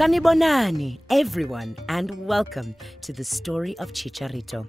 Sanibonani, everyone, and welcome to the story of Chicharito.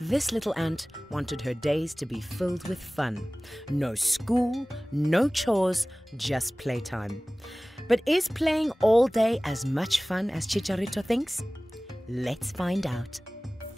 This little ant wanted her days to be filled with fun. No school, no chores, just playtime. But is playing all day as much fun as Chicharito thinks? Let's find out.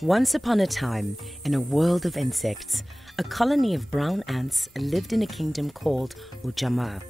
Once upon a time, in a world of insects, a colony of brown ants lived in a kingdom called Ujamaa.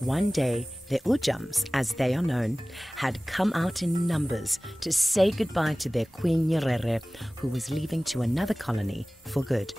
One day, the Ujams, as they are known, had come out in numbers to say goodbye to their queen Nyerere, who was leaving to another colony for good.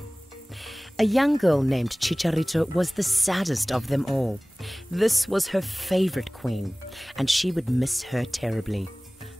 A young girl named Chicharito was the saddest of them all. This was her favorite queen, and she would miss her terribly.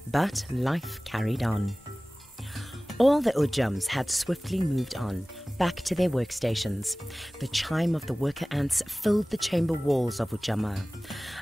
But life carried on. All the Ujams had swiftly moved on, back to their workstations. The chime of the worker ants filled the chamber walls of Ujamaa.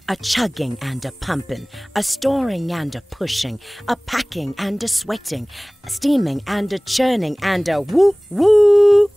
A chugging and a pumping, a storing and a pushing, a packing and a sweating, a steaming and a churning and a woo woo.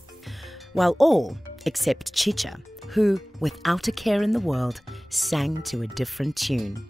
While all, except Chicha, who, without a care in the world, sang to a different tune.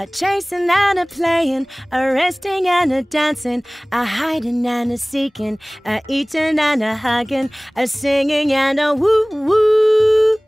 A chasing and a playing, a resting and a dancing, a hiding and a seeking, a eating and a hugging, a singing and a woo woo.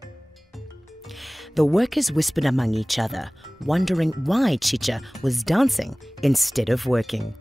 The workers whispered among each other, wondering why Chicha was dancing instead of working.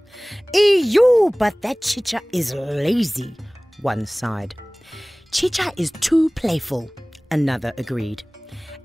Ew, but that Chicha is lazy, one sighed. Chicha is too playful, another agreed.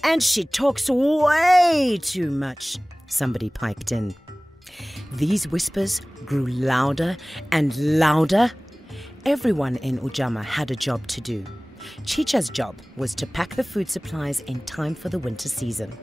And she talks way too much, somebody piped in. These whispers grew louder and louder. Everyone in Ujamaa had a job to do. Chicha's job was to pack the food supplies in time for the winter season.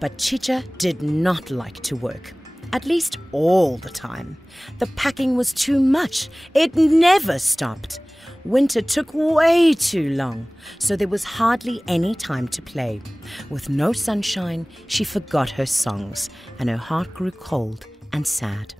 But Chicha did not like to work. At least all the time. The packing was too much. It never stopped. Winter took way too long, so there was hardly any time to play. With no sunshine, she forgot her songs, and her heart grew cold and sad.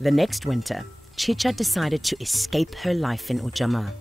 The next winter, Chicha decided to escape her life in Ujamaa.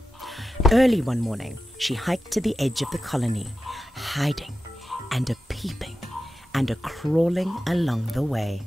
Early one morning, she hiked to the edge of the colony, hiding and a peeping and a crawling along the way.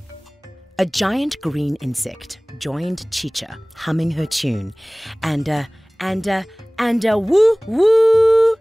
A giant green insect joined Chicha, humming her tune, and a and a and a woo woo.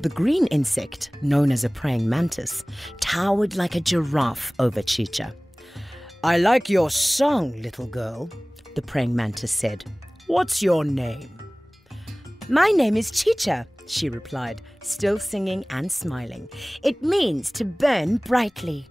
The green insect, known as a praying mantis, towered like a giraffe over Chicha. I like your song, little girl, the praying mantis said. What's your name? My name is Chicha, she replied, still singing and smiling. It means to burn brightly.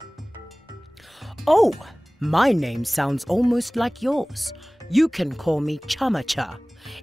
Oh, my name sounds almost like yours. You can call me Chamacha.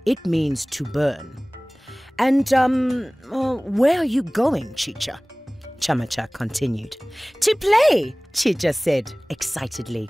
It means to burn. And, um, uh, where are you going, Chicha? Chamacha continued. To play, Chicha said excitedly.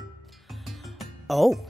Oh,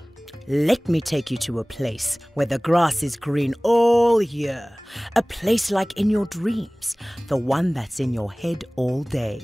let me take you to a place where the grass is green all year. A place like in your dreams, the one that's in your head all day.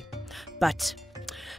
But,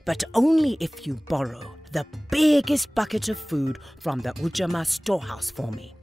but only if you borrow the biggest bucket of food from the Ujamaa storehouse for me.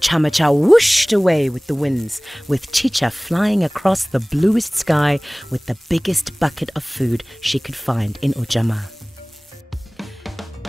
Chamacha whooshed away with the winds, with Chicha flying across the bluest sky with the biggest bucket of food she could find in Ujamaa.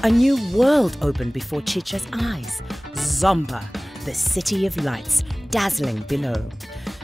A new world opened before Chicha's eyes. Zomba, the city of lights, dazzling below.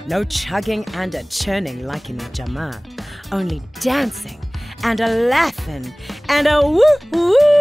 No chugging and a churning like in Ujamaa, only dancing and a laughing and a woo woo.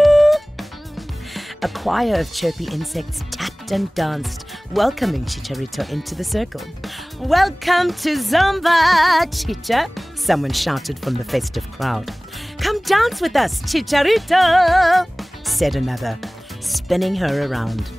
A choir of chirpy insects tapped and danced, welcoming Chicharito into the circle. Welcome to Zomba, Chicha, someone shouted from the festive crowd. Come dance with us, Chicharito, said another, spinning her around.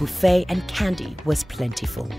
Buffet and candy was plentiful.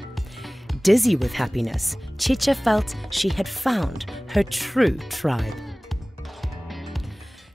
Dizzy with happiness, Chicha felt she had found her true tribe.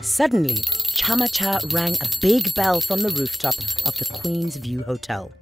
Suddenly, Chamacha rang a big bell from the rooftop of the Queen's View Hotel.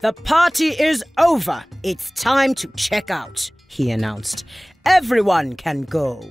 The party is over. It's time to check out, he announced. Everyone can go.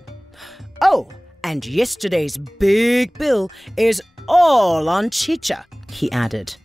Oh, and yesterday's big bill is all on Chicha, he added.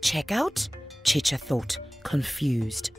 Check out? Chicha thought, confused.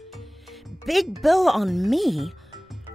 Big bill on me?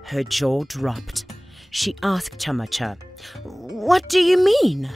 Her jaw dropped. She asked Chamacha, What do you mean?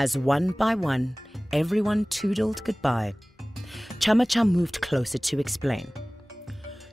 As one by one, everyone toodled goodbye, Chamacha moved closer to explain.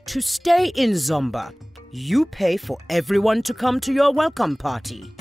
To stay in Zomba, you pay for everyone to come to your welcome party.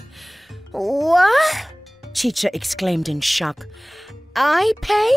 What? Chicha exclaimed in shock. I pay?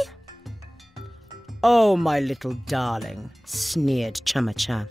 Oh, my little darling, sneered Chamacha.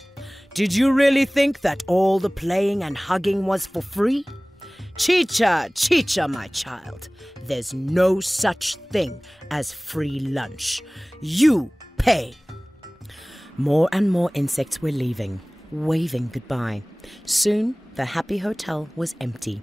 Did you really think that all the playing and hugging was for free? Chicha, Chicha, my child, there's no such thing as free lunch. You pay. More and more insects were leaving, waving goodbye. Soon, the happy hotel was empty.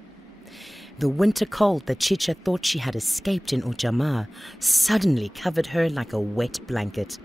The winter cold that Chicha thought she had escaped in Ujamaa suddenly covered her like a wet blanket.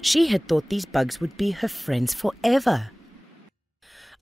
She had thought these bugs would be her friends forever.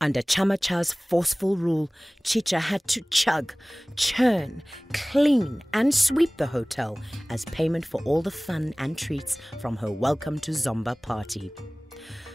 Under Chamacha's forceful rule, Chicha had to chug, churn, clean, and sweep the hotel as payment for all the fun and treats from her welcome to Zomba party.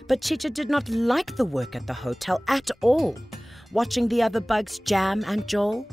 But Chicha did not like the work at the hotel at all. Watching the other bugs jam and jowl,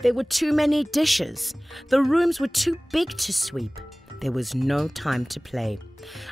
there were too many dishes. The rooms were too big to sweep. There was no time to play.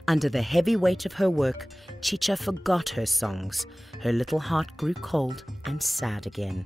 Under the heavy weight of her work, Chicha forgot her songs. Her little heart grew cold and sad again.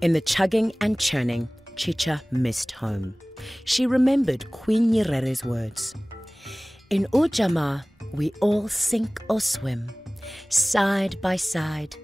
In the chugging and churning, Chicha missed home. She remembered Queen Nyerere's words. In Ujamaa, we all sink or swim, side by side,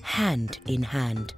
hand in hand.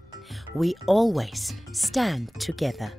We always stand together.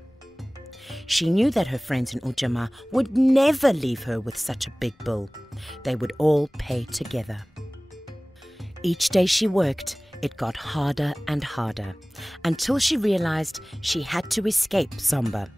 She knew that her friends in Ujamaa would never leave her with such a big bill. They would all pay together. Each day she worked, it got harder and harder until she realized she had to escape Zomba.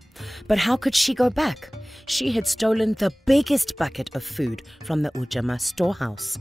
But how could she go back? She had stolen the biggest bucket of food from the Ujamaa storehouse.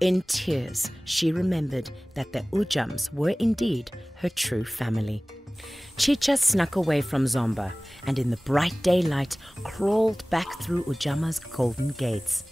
In tears, she remembered that the Ujams were indeed her true family. Chicha snuck away from Zomba and in the bright daylight crawled back through Ujamaa's golden gates.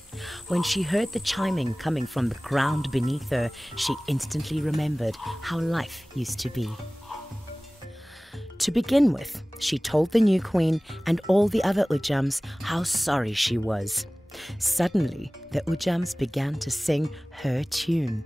When she heard the chiming coming from the ground beneath her, she instantly remembered how life used to be. To begin with, she told the new queen and all the other Ujams how sorry she was. Suddenly, the Ujams began to sing her tune.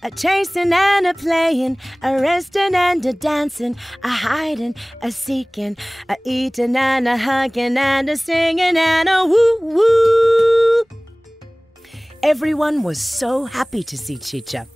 A chasing and a playing, a resting and a dancing, a hiding, a seeking, a eating and a hugging and a singing and a woo woo. Everyone was so happy to see Chicha.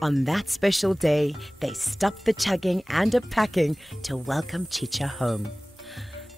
On that special day, they stopped the chugging and a packing to welcome Chicha home.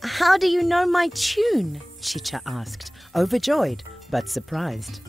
How do you know my tune? Chicha asked, overjoyed but surprised.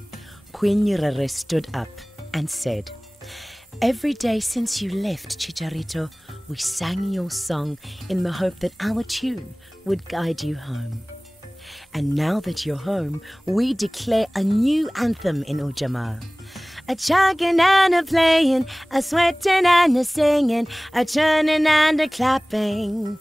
Queen Nyerere stood up and said, Every day since you left, Chicharito, we sang your song in the hope that our tune would guide you home. And now that you're home, we declare a new anthem in Ujamaa. A chugging and a playing, a sweating and a singing, a churning and a clapping.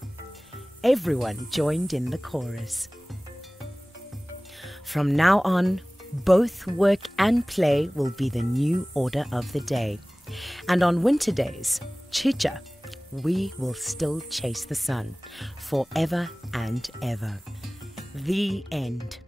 Everyone joined in the chorus. From now on, both work and play will be the new order of the day. And on winter days, Chicha, we will still chase the sun forever and ever. The end.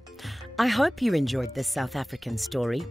I hope you enjoyed this South African story.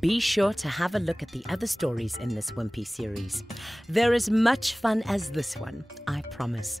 Be sure to have a look at the other stories in this Wimpy series. They're as much fun as this one, I promise.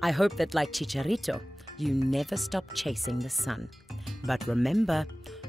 I hope that, like Chicharito, you never stop chasing the sun. But remember,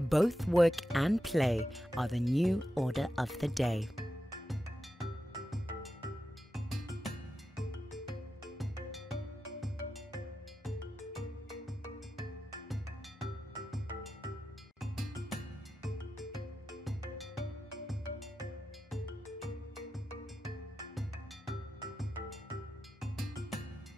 both work and play are the new order of the day.